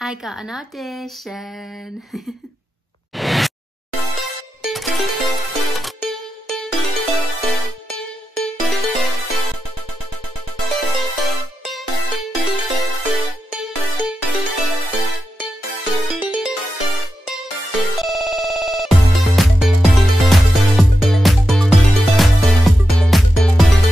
I got an audition.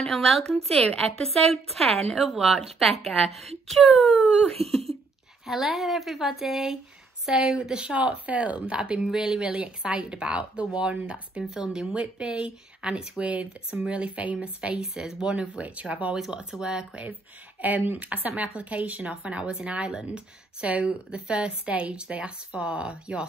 everyone and welcome to episode 10 of Watch Becca. Hello everybody. So the short film that I've been really, really excited about, the one that's been filmed in Whitby and it's with some really famous faces, one of which who I've always wanted to work with. Um, I sent my application off when I was in Ireland. So the first stage, they asked for your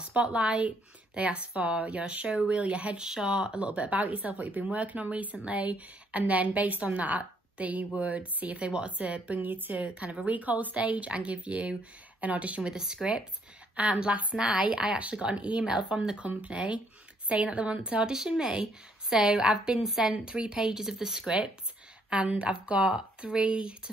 spotlight, they ask for your show reel, your headshot, a little bit about yourself, what you've been working on recently. And then based on that, they would see if they wanted to bring you to kind of a recall stage and give you an audition with a script. And last night, I actually got an email from the company saying that they want to audition me. So I've been sent three pages of the script and I've got three to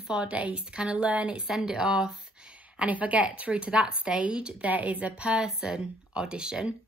four days to kind of learn it, send it off. And if I get through to that stage, there is a person audition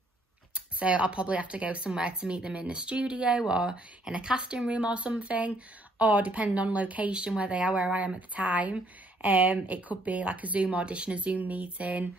so I'll probably have to go somewhere to meet them in the studio or in a casting room or something. Or depending on location where they are, where I am at the time. Um, it could be like a Zoom audition, a Zoom meeting.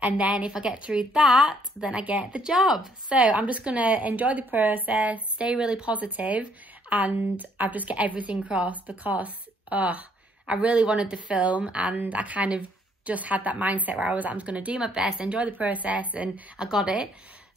And then if I get through that, then I get the job. So I'm just going to enjoy the process, stay really positive, and I'll just get everything crossed because, oh, I really wanted the film and I kind of just had that mindset where I was, I'm just going to do my best, enjoy the process, and I got it.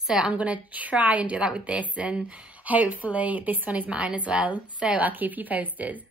So I'm going to try and do that with this and hopefully this one is mine as well. So I'll keep you posted.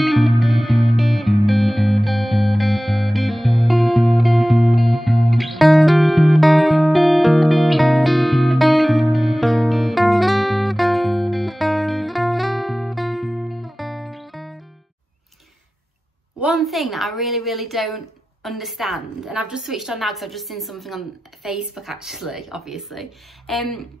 One thing that I really, really don't understand. And I've just switched on now because I've just seen something on Facebook actually obviously. Um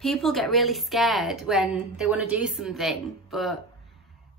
people get really scared when they want to do something but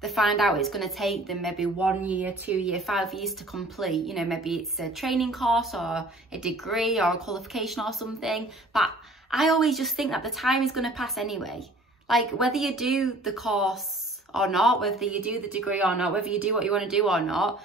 they find out it's going to take them maybe one year two year five years to complete. You know maybe it's a training course or a degree or a qualification or something. But I always just think that the time is going to pass anyway. Like whether you do the course or not whether you do the degree or not whether you do what you want to do or not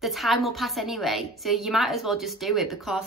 the time will pass anyway. So you might as well just do it because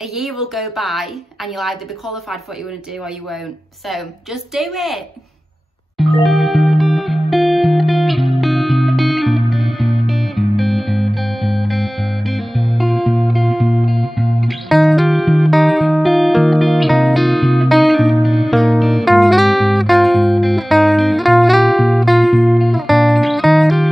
a year will go by and you'll either be qualified for what you want to do or you won't. So just do it.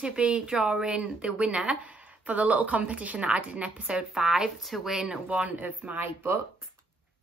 To be drawing the winner for the little competition that I did in episode 5 to win one of my books.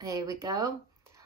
Here we go.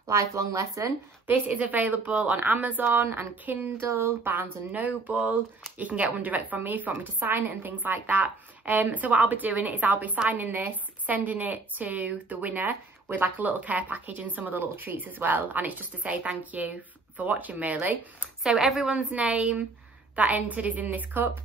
Lifelong Lesson. This is available on Amazon and Kindle, Barnes & Noble. You can get one direct from me if you want me to sign it and things like that. Um, so what I'll be doing is I'll be signing this, sending it to the winner with like a little care package and some of the little treats as well. And it's just to say thank you for watching really. So everyone's name that entered is in this cup.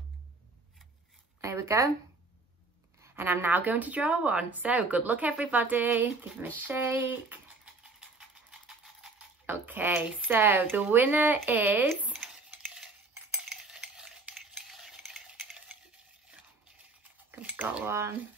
There we go. And I'm now going to draw one. So good luck everybody. Give them a shake. Okay, so the winner is I've got one.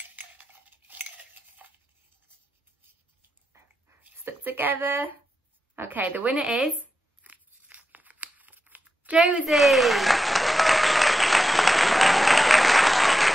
Stuck together. Okay, the winner is Josie.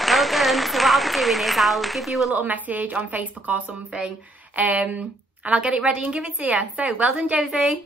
Well done. So what I'll be doing is I'll give you a little message on Facebook or something um, and I'll get it ready and give it to you. So well done, Josie.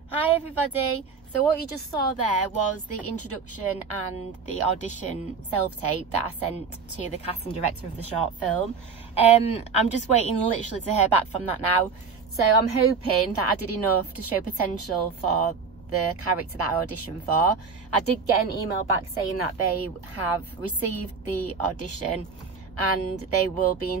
Hi everybody, so what you just saw there was the introduction and the audition self-tape that I sent to the casting director of the short film. Um, I'm just waiting literally to hear back from that now. So I'm hoping that I did enough to show potential for the character that I auditioned for. I did get an email back saying that they have received the audition and they will be in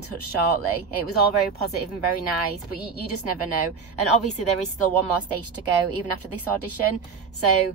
touch shortly. It was all very positive and very nice, but you, you just never know. And obviously there is still one more stage to go even after this audition. So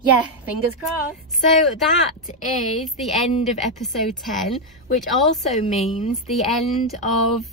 yeah, fingers crossed. So that is the end of episode 10, which also means the end of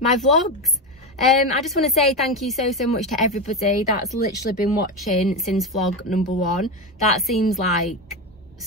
my vlogs. Um, I just want to say thank you so, so much to everybody that's literally been watching since vlog number one. That seems like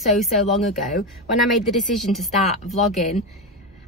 so, so long ago. When I made the decision to start vlogging,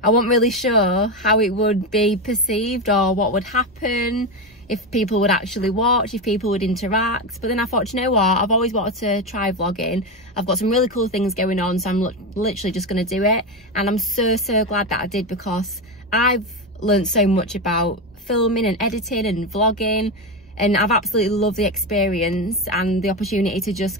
I wasn't really sure how it would be perceived or what would happen, if people would actually watch, if people would interact. But then I thought, you know what, I've always wanted to try vlogging. I've got some really cool things going on, so I'm literally just going to do it. And I'm so, so glad that I did because I've learned so much about filming and editing and vlogging. And I've absolutely loved the experience and the opportunity to just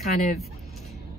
kind of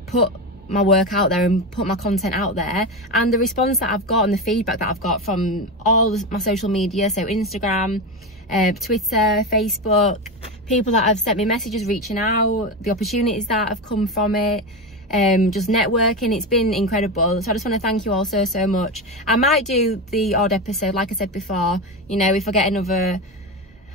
put my work out there and put my content out there. And the response that I've got and the feedback that I've got from all my social media so Instagram uh, Twitter Facebook people that have sent me messages reaching out the opportunities that have come from it um, just networking it's been incredible. So I just want to thank you all so so much. I might do the odd episode like I said before you know if I get another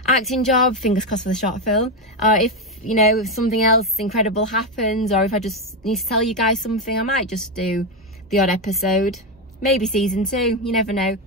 acting job fingers crossed for the short film uh, if you know, if something else incredible happens or if I just need to tell you guys something, I might just do the odd episode. Maybe season two, you never know.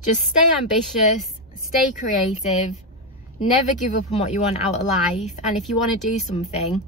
Just stay ambitious, stay creative, never give up on what you want out of life. And if you want to do something,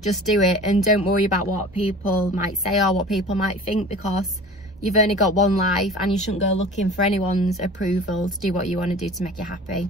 just do it and don't worry about what people might say or what people might think because you've only got one life and you shouldn't go looking for anyone's approval to do what you want to do to make you happy.